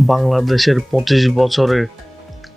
বাংলাদেশের পঁচিশ বছরের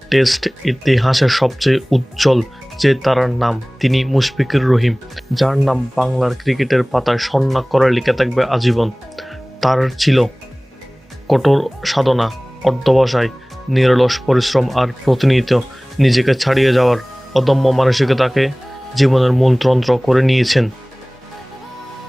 টেস্ট ইতিহাসের সবচেয়ে উজ্জ্বল যে তারার নাম, তিনি মুশফিকুর রহিম, যার নাম বাংলার ক্রিকেটের পাতায় স্বর্ণাক্ষরে লিখে থাকবে আজীবন। তার ছিল কঠোর সাধনা অধ্যবসায় নিরলস পরিশ্রম আর প্রতিনিয়ত নিজেকে ছাড়িয়ে যাওয়ার অদম্য মানসিকতাকে জীবনের মূলতন্ত্র করে নিয়েছেন।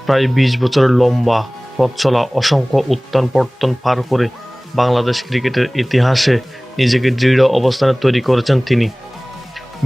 প্রায় বিশ বছরের লম্বা পথ চলা অসংখ্য উত্থান পর্তন পার করে বাংলাদেশ ক্রিকেটের ইতিহাসে নিজেকে দৃঢ় অবস্থানে তৈরি করেছেন তিনি।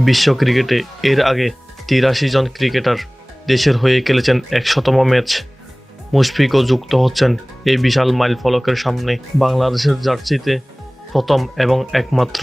বিশ্ব ক্রিকেটে এর আগে তিরাশি জন ক্রিকেটার দেশের হয়ে খেলেছেন একশতম ম্যাচ। মুশফিকও যুক্ত হচ্ছেন এই বিশাল মাইল ফলকের সামনে। বাংলাদেশের জার্সিতে প্রথম এবং একমাত্র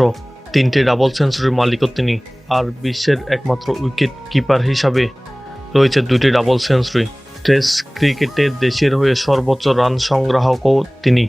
তিনটি ডাবল সেঞ্চুরির মালিকও তিনি। আর বিশ্বের একমাত্র উইকেট কিপার হিসাবে রয়েছে দুটি ডাবল সেঞ্চুরি। টেস্ট ক্রিকেটে দেশের হয়ে সর্বোচ্চ রান সংগ্রাহকও তিনি।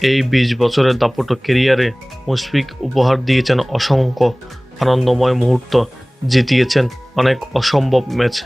এই বিশ বছরের দাপট কেরিয়ারে মুশফিক উপহার দিয়েছেন অসংখ্য আনন্দময় মুহূর্ত, জিতিয়েছেন অনেক অসম্ভব ম্যাচ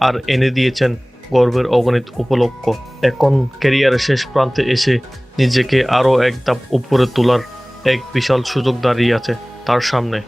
আর এনে দিয়েছেন গর্বের অগণিত উপলক্ষ। এখন ক্যারিয়ারের শেষ প্রান্তে এসে নিজেকে আরও এক ধাপ উপরে তোলার এক বিশাল সুযোগ দাঁড়িয়ে আছে তার সামনে।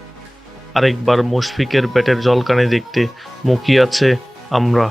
আরেকবার মুশফিকের ব্যাটের জলকানে দেখতে মুখিয়ে আছে আমরা।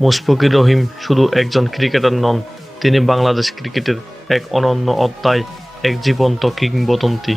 মুশফিকুর রহিম শুধু একজন ক্রিকেটার নন, তিনি বাংলাদেশ ক্রিকেটের এক অনন্য অধ্যায় এক জীবন্ত কিংবদন্তি।